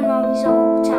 gunman is all the.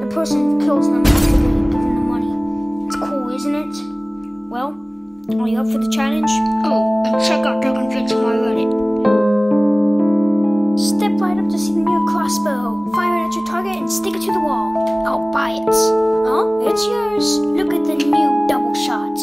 The person who kills them is given the money. It's cool, isn't it? Well, are you up for the challenge? Oh, and check out Dragon Fix on my Reddit. Step right up to see the new crossbow. Fire it at your target and stick it to the wall. I'll buy it. Huh? It's yours. Look at the new double shot.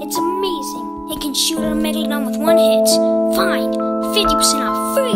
It's amazing. It can shoot a megalodon with one hit. Fine, 50% off free.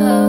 Uh,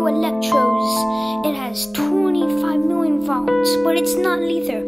new Electros. It has 25 million volts, but it's not lethal.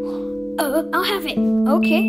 Uh, I'll have it. Okay.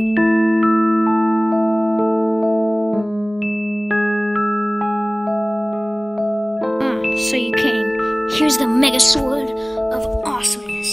Ah, so you came. Here's the mega sword of awesomeness.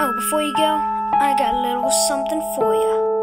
Oh, before you go, I got a little something for you.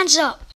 Hands up!